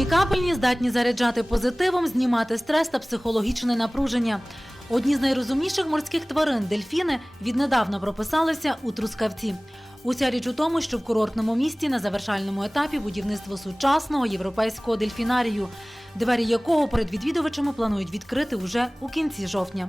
Водні капельні здатні заряджати позитивом, знімати стрес та психологічне напруження. Одні з найрозумніших морських тварин дельфіни віднедавна прописалися у трускавці. Уся річ у тому, що в курортному місті на завершальному етапі будівництво сучасного європейського дельфінарію, двері якого перед відвідувачами планують відкрити уже у кінці жовтня.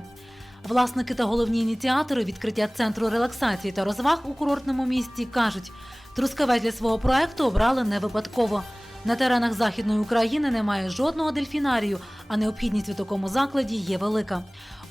Власники та головні ініціатори відкриття центру релаксації та розваг у курортному місті кажуть, трускавець для свого проекту обрали не випадково. На теренах Західної України немає жодного дельфінарію, а необхідність у такому закладі є велика.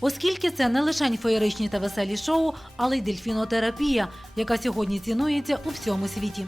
Оскільки це не лише феєричні та веселі шоу, але й дельфінотерапія, яка сьогодні цінується у всьому світі.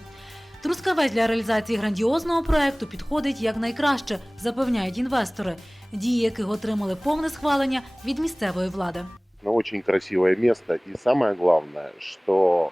Трускавець для реалізації грандіозного проекту підходить якнайкраще, запевняють інвестори, дії яких отримали повне схвалення від місцевої влади. Ну, очень красивое место. И самое главное, что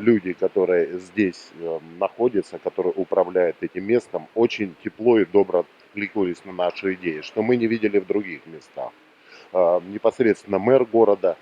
люди, которые здесь э, находятся, которые управляют этим местом, очень тепло и добро откликнулись на нашу идею, что мы не видели в других местах. Э, непосредственно мэр города.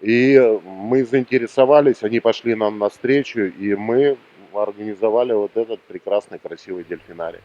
И мы заинтересовались, они пошли нам навстречу, и мы организовали вот этот прекрасный, красивый дельфинарий.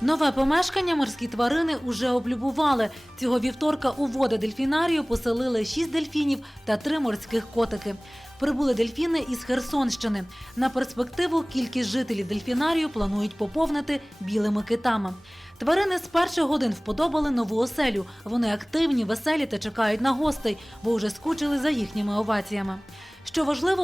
Нове помешкання морські тварини уже облюбували. Цього вівторка у води дельфінарію поселили шість дельфінів та три морських котики. Прибули дельфіни із Херсонщини. На перспективу кількість жителів дельфінарію планують поповнити білими китами. Тварини з перших годин вподобали нову оселю. Вони активні, веселі та чекають на гостей, бо вже скучили за їхніми оваціями. Що важливо,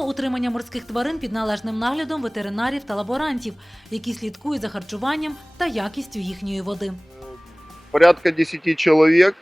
утримання морських тварин під належним наглядом ветеринарів та лаборантів, які слідкують за харчуванням та якістю їхньої води. порядка 10 человек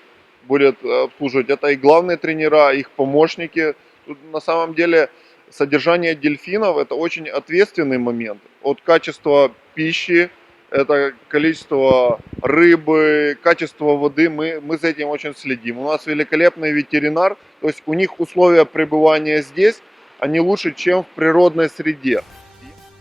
будет э, обслуживать. Это и главные тренера, их помощники. Тут на самом деле содержание дельфинов это очень ответственный момент. От качества пищи, это количество рыбы, качество воды, мы, мы за этим очень следим. У нас великолепный ветеринар, то есть у них условия пребывания здесь, они лучше, чем в природной среде.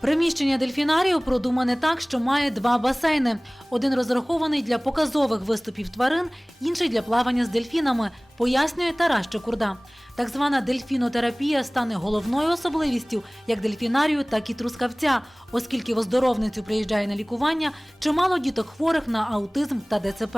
Приміщення дельфінарію продумане так, що має два басейни: один розрахований для показових виступів тварин, інший для плавання з дельфінами, пояснює Тарас Чекурда. Так звана дельфінотерапія стане головною особливістю як дельфінарію, так і трускавця, оскільки в оздоровницю приїжджає на лікування чимало діток хворих на аутизм та ДЦП.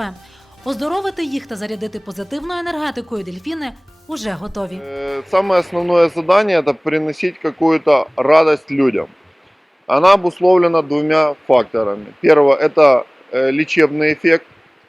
Оздоровити їх та зарядити позитивною енергетикою дельфіни уже готові. Э, Самое основное задание это приносить какую-то радость людям. Она обусловлена двумя факторами. Первое это э, лечебный эффект,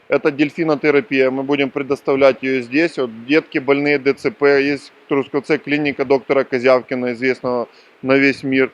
это дельфинотерапия. Мы будем предоставлять ее здесь. Вот детки больные ДЦП, есть в Трусковце клиника доктора Козявкина, известного на весь мир.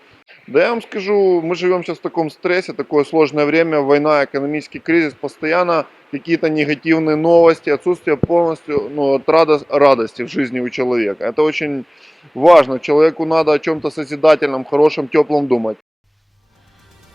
Да я вам скажу, мы живем сейчас в таком стрессе, такое сложное время, война, экономический кризис, постоянно какие-то негативные новости, отсутствие полностью ну, от радос- радости в жизни у человека. Это очень важно. Человеку надо о чем-то созидательном, хорошем, теплом думать.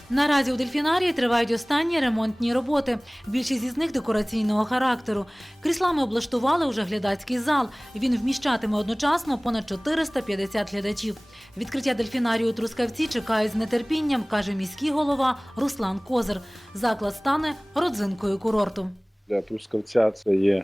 Наразі у дельфінарії тривають останні ремонтні роботи. Більшість із них декораційного характеру. Кріслами облаштували уже глядацький зал. Він вміщатиме одночасно понад 450 глядачів. Відкриття дельфінарію Трускавці чекають з нетерпінням, каже міський голова Руслан Козир. Заклад стане родзинкою курорту. для Трускавця це є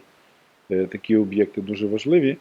е, такі об'єкти дуже важливі.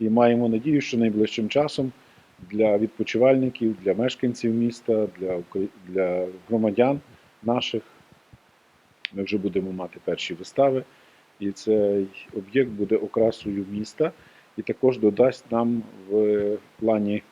І маємо надію, що найближчим часом для відпочивальників, для мешканців міста, для, для громадян наших ми вже будемо мати перші вистави. І цей об'єкт буде окрасою міста і також додасть нам в плані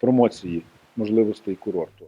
промоції можливостей курорту.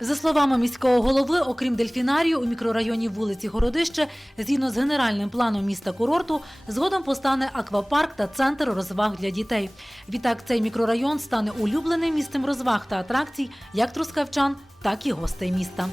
За словами міського голови, окрім дельфінарію, у мікрорайоні вулиці Городище, згідно з генеральним планом міста курорту, згодом постане аквапарк та центр розваг для дітей. Відтак цей мікрорайон стане улюбленим місцем розваг та атракцій як трускавчан, так і гостей міста.